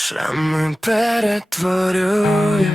Шрами перетворюють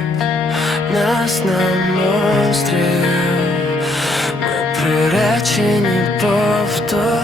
нас на монстрів? Ми приречені повторювати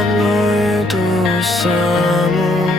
одну і ту саму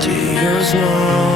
дію знову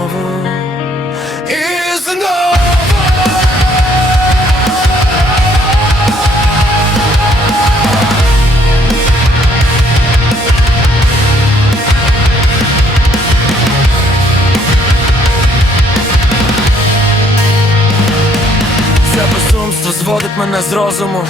зводить мене з розуму.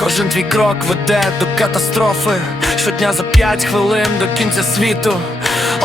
Кожен твій крок веде до катастрофи. Щодня за п'ять хвилин до кінця світу.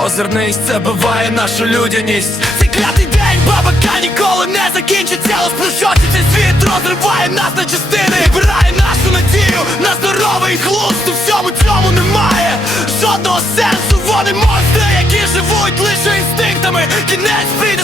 Озирнись, це биває нашу людяність. Цей клятий день, бабака ніколи не закінчиться. Розплющоться цей світ розриває нас на частини. Вибирає нашу надію на здоровий глузд. У всьому цьому немає жодного сенсу. Вони монстри, які живуть лише інстинктами. Кінець прийде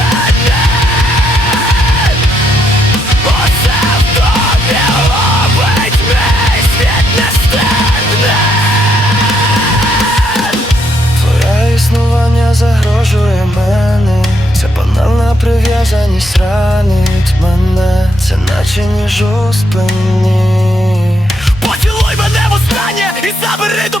ранить мене Це наче ніж у спині. Поцілуй мене в останнє і забери до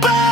мене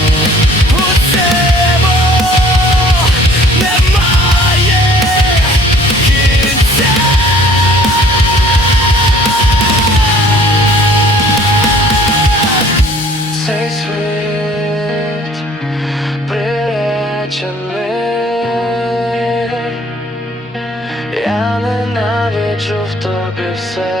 say